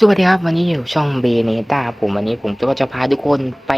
สวัสดีครับ วันนี้อยู่ช่องเบเนต้าผมวันนี้ผมก็จะพาทุกคนไป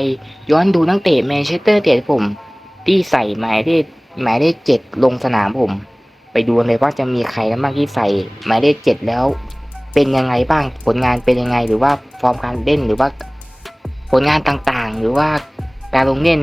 ย้อนดูนักเตะแมนเชสเตอร์เตะผม ที่ใส่หมายเลขหมายเลขเจ็ดลงสนามผม ไปดูเลยว่าจะมีใครกันบ้างที่ใส่หมายเลขเจ็ดแล้ว เป็นยังไงบ้างผลงานเป็นยังไงหรือว่าฟอร์มการเล่นหรือว่า ผลงานต่างๆ หรือว่าการลงเล่น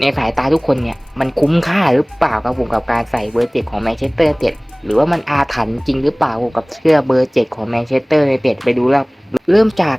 ในสายตาทุกคนเนี่ยมันคุ้มค่าหรือเปล่าครับผมกับการใส่เบอร์เจ็ดของแมนเชสเตอร์เจ็ดหรือว่ามันอาถรรพ์จริงหรือเปล่าผมกับเสื้อเบอร์เจ็ดของแมนเชสเตอร์ในเจ็ดไปดูแล้วเริ่มจาก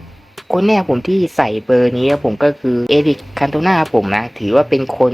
คนแรกผมที่ใส่เบอร์นี้ผมก็คือเอริกคันโตนาผมนะ ถือว่าเป็นคน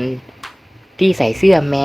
ที่ใส่เสื้อแม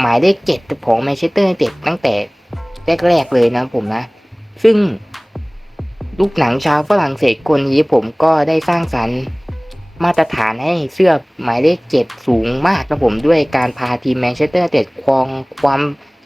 หมายเลขเจ็ดของแมนเชสเตอร์เจ็ดตั้งแต่แรกๆเลยนะผมนะ ซึ่งลูกหนังชาวฝรั่งเศสคนนี้ผมก็ได้สร้างสรรค์ มาตรฐานให้เสื้อหมายเลขเจ็ดสูงมากนะผมด้วยการพาทีมแมนเชสเตอร์เจ็ดครองความ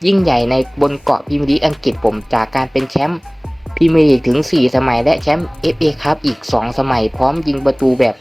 ยิ่งใหญ่ในบนเกาะพรีเมียร์ลีกอังกฤษผมจากการเป็นแชมป์พรีเมียร์ลีกถึง 4 สมัยและแชมป์ FA ครับอีก 2 สมัยพร้อมยิงประตูแบบ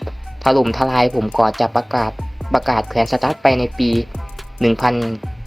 ถล่มทลายผมก่อนจะประกาศประกาศแขวนสตาร์ทไปในปี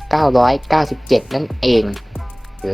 1997 นั่นเอง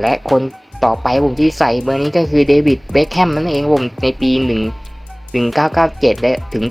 และคนต่อไปผมที่ใส่เบอร์นี้ก็คือเดวิดเบคแฮมนั่นเองผมในปี 1 1997 และถึง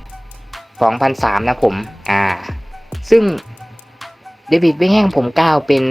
2003 นะผม อ่า ซึ่งเดวิดเบคแฮมผมก้าวเป็น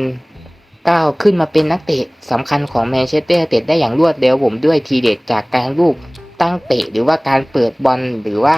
ก้าวขึ้นมาเป็นนักเตะสำคัญของแมนเชสเตอร์เตะได้อย่างรวดเร็วผมด้วยทีเด็ดจากการลูกตั้งเตะหรือว่าการเปิดบอลหรือว่า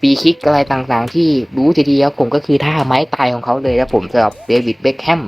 ฟีคิกอะไรต่างๆ ที่รู้ทีเดียวผมก็คือท่าไม้ตายของเขาเลยนะผมสำหรับเดวิดเบคแฮม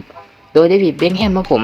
โดยเดวิดเบคแฮมนะผม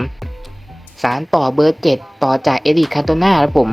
สารต่อเบอร์เจ็ดต่อจากเอริกคาโตนาแล้วผม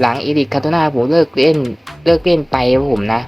หลังเอริกคาโตนาผมเลิกเล่นเลิกเล่นไปครับผมนะ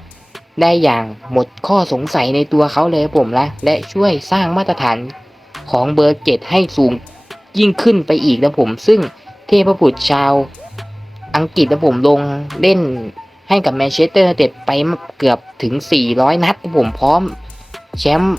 ได้อย่างหมดข้อสงสัยในตัวเขาเลยผมละและช่วยสร้างมาตรฐานของเบอร์เจ็ดให้สูงยิ่งขึ้นไปอีกนะผม ซึ่งเทพบุตรชาว อังกฤษนะผมลงเล่นให้กับแมนเชสเตอร์เต็ดไปเกือบถึง 400 นัดนะผมพร้อมแชมป์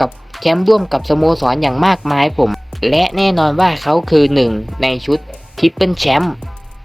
กับแชมป์ร่วมกับสโมสรอย่างมากมายผม และแน่นอนว่าเขาคือหนึ่งในชุดทริปเปิลแชมป์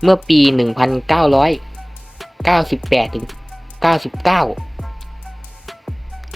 เมื่อปี 1998ถึง 99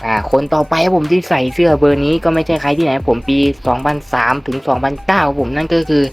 อ่า คนต่อไปผมที่ใส่เสื้อเบอร์นี้ก็ไม่ใช่ใครที่ไหน ผมปี 2003 ถึง 2009 ผมนั่นก็คือ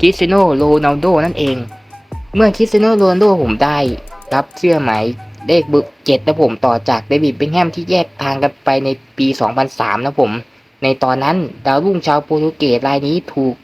คริสเตียโนโรนัลโดนั่นเอง เมื่อคริสเตียโนโรนัลโดผมได้รับเสื้อหมายเลขเบอร์เจ็ดนะผมต่อจากเดวิดเบคแฮมที่แยกทางกันไปในปี 2003 นะผม ในตอนนั้นดาวรุ่งชาวโปรตุเกสรายนี้ถูก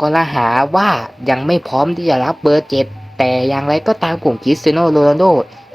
กล่าวหาว่ายังไม่พร้อมที่จะรับเบอร์เจ็ด แต่อย่างไรก็ตามผมคริสเตียโนโรนัลโด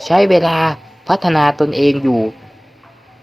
ใช้เวลาพัฒนาตนเองอยู่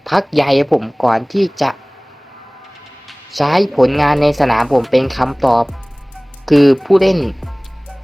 พักใหญ่ผมก่อนที่จะใช้ผลงานในสนามผมเป็นคำตอบ คือผู้เล่น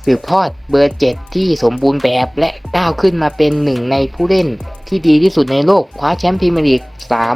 สืบทอดเบอร์เจ็ดที่สมบูรณ์แบบและก้าวขึ้นมาเป็นหนึ่งในผู้เล่นที่ดีที่สุดในโลกคว้าแชมป์พรีเมียร์ลีก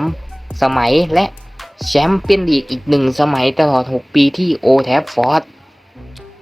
3 สมัยและแชมป์เปี้ยนลีกอีกหนึ่งสมัยตลอด 6 ปีที่โอแทฟฟอร์ด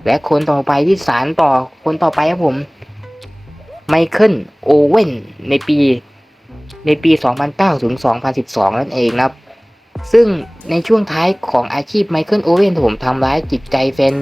และคนต่อไปที่สารต่อคนต่อไปครับผม ไมเคิลโอเว่นในปี ในปี 2009 ถึง 2012 นั่นเองนะครับ ซึ่งในช่วงท้ายของอาชีพไมเคิลโอเว่นผมทำร้ายจิตใจแฟน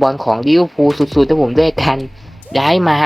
บอลของลิเวอร์พูลสุดๆที่ผมด้วยกัน ย้ายมา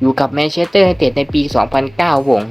อยู่กับแมนเชสเตอร์ยูไนเต็ดในปี 2009ผม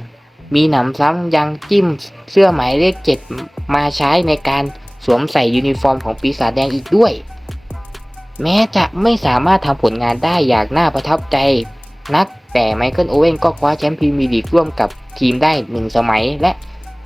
มีหนำซ้ำยังจิ้มเสื้อหมายเลข 7 มาใช้ในการสวมใส่ยูนิฟอร์มของปีศาจแดงอีกด้วย แม้จะไม่สามารถทำผลงานได้อย่างน่าประทับใจนัก แต่ไมเคิลโอเว่นก็คว้าแชมป์พรีเมียร์ลีกร่วมกับทีมได้หนึ่งสมัย และ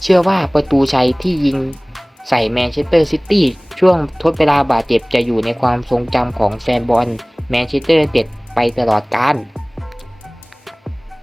เชื่อว่าประตูชัยที่ยิงใส่แมนเชสเตอร์ซิตี้ช่วงทดเวลาบาดเจ็บจะอยู่ในความทรงจำของแฟนบอลแมนเชสเตอร์เต็ดไปตลอดกาล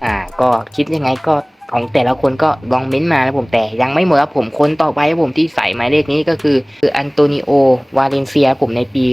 อ่าก็คิดยังไงก็ ของแต่ละคนก็ลองเม้นมาแล้วผมแต่ยังไม่หมดครับผมคนต่อไปผมที่ใส่หมายเลขนี้ก็คือคืออันโตนิโอวาเลนเซียผมในปี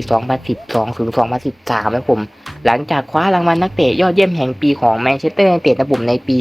2012ถึง2013แล้วผมหลังจากคว้ารางวัลนักเตะยอดเยี่ยมแห่งปีของแมนเชสเตอร์ยูไนเต็ดนะผมในปี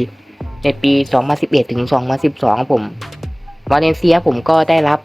ในปี 2011ถึง2012ผมวาเลนเซียผมก็ได้รับ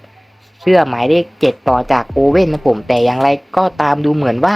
เสื้อหมายเลข 7 ต่อจากโอเว่นนะผมแต่อย่างไรก็ตามดูเหมือนว่า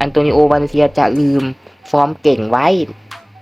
อันโตนิโอวาเลนเซียจะลืมฟอร์มเก่งไว้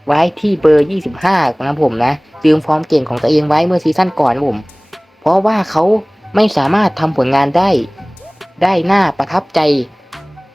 ไว้ที่เบอร์ 25นะผมนะลืมฟอร์มเก่งของตัวเองไว้เมื่อซีซั่นก่อนผม เพราะว่าเขาไม่สามารถทำผลงานได้ ได้หน่าประทับใจ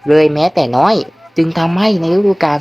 เลยแม้แต่น้อย จึงทำให้ในฤดูกาล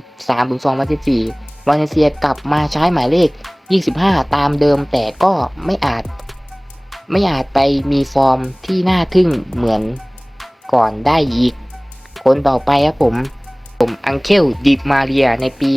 2013 ถึง 2014 วาเลนเซียกลับมาใช้หมายเลข 25 ตามเดิมแต่ก็ไม่อาจ ไม่อาจไปมีฟอร์มที่น่าทึ่งเหมือนก่อนได้อีก คนต่อไปครับผม ผมอังเคลดิมาเรียในปี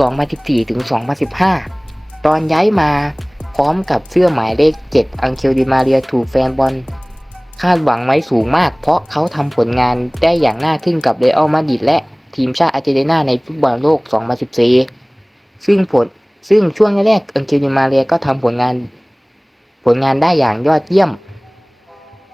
2014 ถึง 2015 ตอนย้ายมาพร้อมกับเสื้อหมายเลข 7 อังเคลดิมาเรียถูกแฟนบอลคาดหวังไว้สูงมาก เพราะเขาทำผลงานได้อย่างน่าทึ่งกับเรอัลมาดริดและทีมชาติอาร์เจนตินาในฟุตบอลโลก 2014 ซึ่งผลซึ่งช่วงแรกอังเคลดิมาเรียก็ทำผลงาน ผลงานได้อย่างยอดเยี่ยม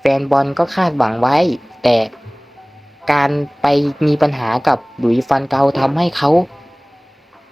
แฟนบอลก็คาดหวังไว้ แต่การไปมีปัญหากับหลุยฟันเกาทำให้เขา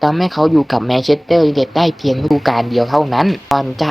ทำให้เขาอยู่กับแมนเชสเตอร์ยูไนเต็ดได้เพียงฤดูกาลเดียวเท่านั้นก่อนจะ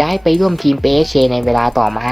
ย้ายไปร่วมทีมเปเชในเวลาต่อมา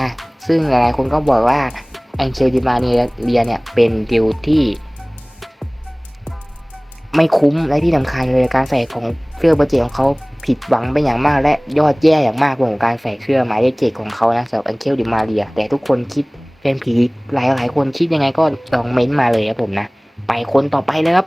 ซึ่งหลายๆคนก็บอกว่าอังเชลดิมาเนียเนี่ยเป็นดิวที่ ไม่คุ้มและที่สำคัญเลยการใส่ของเสื้อเบอร์เจของเขาผิดหวังเป็นอย่างมาก และยอดแย่อย่างมากของการใส่เสื้อหมายเลขเจ็ดของเขานะสำหรับอันเคลดิมาเรียแต่ทุกคนคิดเป็นผีหลายหลายๆคนคิดยังไงก็ลองเม้นมาเลยครับผมนะ ไปคนต่อไปเลยครับ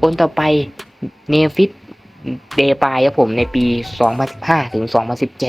คนต่อไป เนฟิตเดปายครับผมในปี 2015 ถึง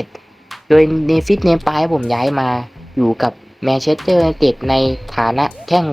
2017 โดยเนฟิตเนปายครับผมย้ายมาอยู่กับแมนเชสเตอร์ยูไนเต็ดในฐานะแข้ง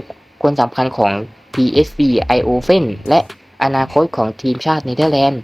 คนสำคัญของ PSV i o f e n และอนาคตของทีมชาติเนเธอร์แลนด์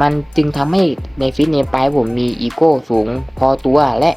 มันจึงทำให้ในฟิตเนปายผมมีอีโก้สูงพอตัวและ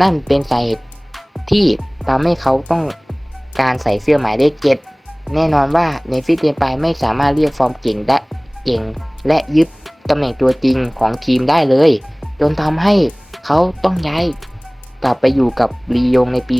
นั่นเป็นสาเหตุที่ทำให้เขาต้องการใส่เสื้อหมายเลขเจ็ดแน่นอนว่าในฟิตเนปายไม่สามารถเรียกฟอร์มเก่งได้ เก่ง และยึดตำแหน่งตัวจริงของทีมได้เลย จนทำให้เขาต้องย้ายกลับไปอยู่กับลียงในปี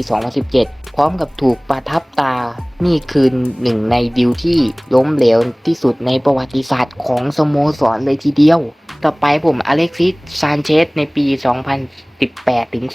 2017 พร้อมกับถูกประทับตา นี่คือหนึ่งในดิวที่ล้มเหลวที่สุดในประวัติศาสตร์ของสโมสรเลยทีเดียว ต่อไปผมอเล็กซิส ซานเชสในปี 2018 ถึง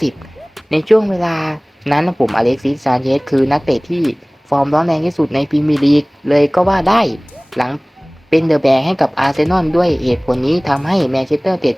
2020 ในช่วงเวลานั้นผมอเล็กซิส ซานเชสคือนักเตะที่ฟอร์มร้อนแรงที่สุดในพรีเมียร์ลีกเลยก็ว่าได้ หลัง เป็นเดอะแบร์ให้กับอาร์เซนอลด้วยเหตุผลนี้ทำให้แมนเชสเตอร์เต็ด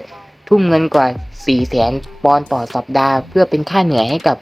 ทุ่มเงินกว่า 4 แสนปอนด์ต่อสัปดาห์ เพื่อเป็นค่าเหนื่อยให้กับ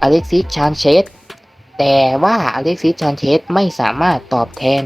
อเล็กซิส ชานเชส แต่ว่าอเล็กซิส ชานเชสไม่สามารถตอบแทน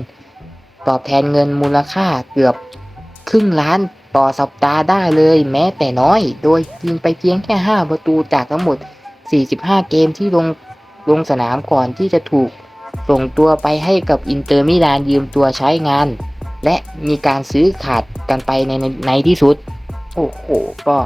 ตอบแทนเงินมูลค่าเกือบครึ่งล้านต่อสัปดาห์ได้เลยแม้แต่น้อย โดยยิงไปเพียงแค่ 5 ประตูจากทั้งหมด 45 เกมที่ลงลงสนามก่อนที่จะถูก ส่งตัวไปให้กับอินเตอร์มิลานยืมตัวใช้งาน และมีการซื้อขาดกันไปในในในที่สุด โอ้โห ก็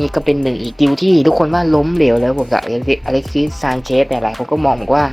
นี่ก็เป็นหนึ่งอีกดิวที่ทุกคนว่าล้มเหลวแล้วผมกับอเล็กซิสซานเชสแต่หลายคนก็มองผมว่า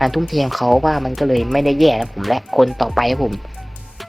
การทุ่มเทของเขาว่ามันก็เลยไม่ได้แย่นะผมและคนต่อไปครับผม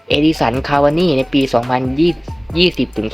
เอดิสันคาวานี่ในปี 2020 ถึง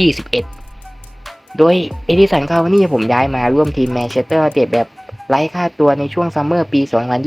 2021 โดยเอดิสันคาวานี่ผมย้ายมาร่วมทีมแมนเชสเตอร์ยูไนเต็ดแบบไร้ค่าตัวในช่วงซัมเมอร์ปี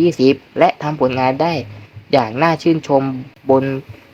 2020 และทำผลงานได้อย่างน่าชื่นชมบน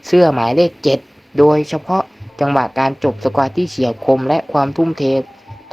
เสื้อหมายเลข 7 โดยเฉพาะจังหวะการจบสกอร์ที่เฉียบคมและความทุ่มเท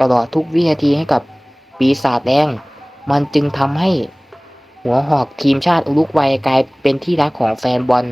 ตลอดทุกวินาทีให้กับปีศาจแดง มันจึงทำให้หัวหอกทีมชาติอุรุกวัยกลายเป็นที่รักของแฟนบอล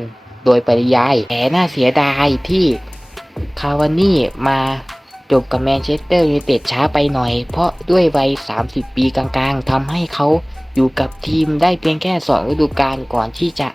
โดยปริยาย แต่น่าเสียดายที่คาวานี่มาจบกับแมนเชสเตอร์ยูไนเต็ดช้าไปหน่อย เพราะด้วยวัย 30 ปีกลางๆทำให้เขาอยู่กับทีมได้เพียงแค่ 2 ฤดูกาลก่อนที่จะ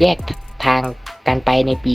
แยกทาง กันไปในปี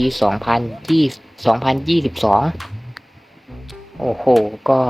2020 2022โอ้โห ก็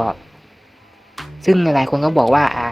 ซึ่งหลายคนก็บอกว่าอะ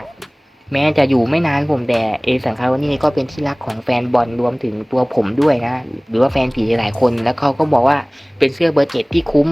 แม้จะอยู่ไม่นานผมแต่เอสันคาวานี่ก็เป็นที่รักของแฟนบอลรวมถึงตัวผมด้วยนะ หรือว่าแฟนผีหลายคนแล้วเขาก็บอกว่าเป็นเสื้อเบอร์เจ็ดที่คุ้ม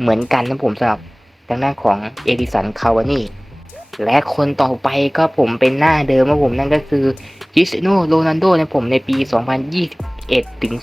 เหมือนกันนะผมสำหรับทางด้านของเอดิสันคาวานี่และคนต่อไปก็ผมเป็นหน้าเดิมของผมนั่นก็คือคริสโนโรนัลโดในผมในปี 202 2021 ถึง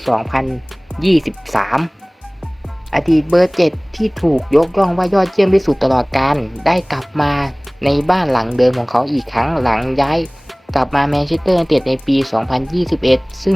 2023 อดีตเบอร์เจ็ดที่ถูกยกย่องว่ายอดเยี่ยมที่สุดตลอดการ ได้กลับมาในบ้านหลังเดิมของเขาอีกครั้งหลังย้ายกลับมาแมนเชสเตอร์ยูไนเต็ดในปี 2021 ซึ่ง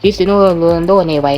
คริสเตียโนโรนัลโดในวัย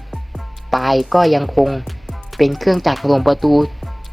30 ปลายก็ยังคงเป็นเครื่องจักรลงประตู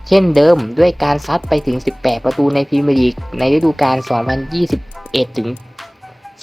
เช่นเดิมด้วยการซัดไปถึง 18 ประตูในพรีเมียร์ลีกในฤดูกาล 2021 ถึง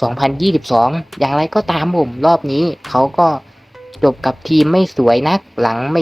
2022 อย่างไรก็ตามผมรอบนี้เขาก็จบกับทีมไม่สวยนักหลังไม่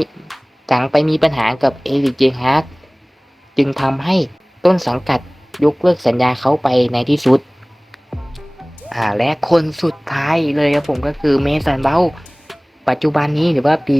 จังไปมีปัญหากับเอริกเจงฮาร์กจึงทำให้ต้นสังกัดยกเลิกสัญญาเขาไปในที่สุดอ่าและคนสุดท้ายเลยครับผมก็คือเมสันเบลปัจจุบันนี้หรือว่าปี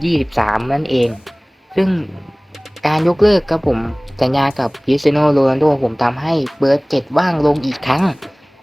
2023 นั่นเอง ซึ่งการยกเลิกครับผมสัญญากับคริสเตียโนโรนัลโดผมทำให้เบอร์เจ็ดว่างลงอีกครั้ง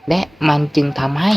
และมันจึงทำให้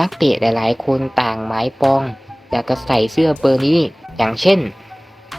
นักเตะหลายๆ คนต่างหมายปอง อยากจะใส่เสื้อเบอร์นี้ อย่างเช่น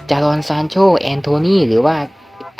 จารอนซานโช แอนโทนีหรือว่า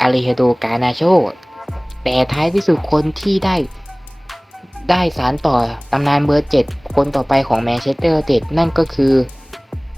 อาเลเฮโดกานาโช แต่ท้ายที่สุดคนที่ได้ ได้สารต่อตำนานเบอร์เจ็ดคนต่อไปของแมนเชสเตอร์เต็ดนั่นก็คือ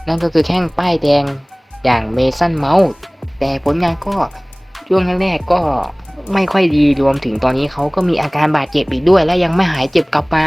นั่นก็คือแข้งป้ายแดงอย่างเมสันเมาส์แต่ผลงานก็ช่วงแรกๆก็ ไม่ค่อยดีรวมถึงตอนนี้เขาก็มีอาการบาดเจ็บอีกด้วย และยังไม่หายเจ็บกลับมา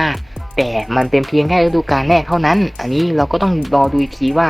แต่มันเป็นเพียงแค่ฤดูกาลแรกเท่านั้น อันนี้เราก็ต้องรอดูอีกทีว่า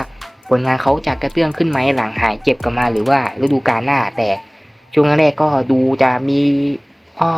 ผลงานเขาจะกระเตื้องขึ้นไหมหลังหายเจ็บกลับมาหรือว่าฤดูกาลหน้า แต่ช่วงแรกก็ดูจะมีข้อ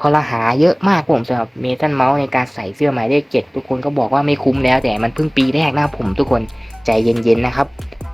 ข้อละหาเยอะมากผมสำหรับเมสันเมาส์ในการใส่เสื้อหมายเลขเจ็ดทุกคนก็บอกว่าไม่คุ้มแล้วแต่มันเพิ่งปีแรกนะผมทุกคนใจเย็นๆนะครับ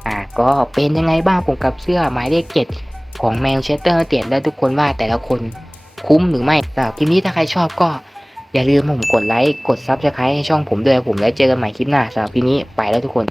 อ่าก็เป็นยังไงบ้างผมกับเสื้อหมายเลขเจ็ด ของแมนเชสเตอร์เต็ดได้ทุกคนว่าแต่ละคนคุ้มหรือไม่สำหรับคลิปนี้ถ้าใครชอบก็อย่าลืมผมกดไลค์ กดซับสไครต์ให้ช่องผมด้วยผมแล้วเจอกันใหม่คลิปหน้าสำหรับคลิปนี้ไปแล้วทุกคน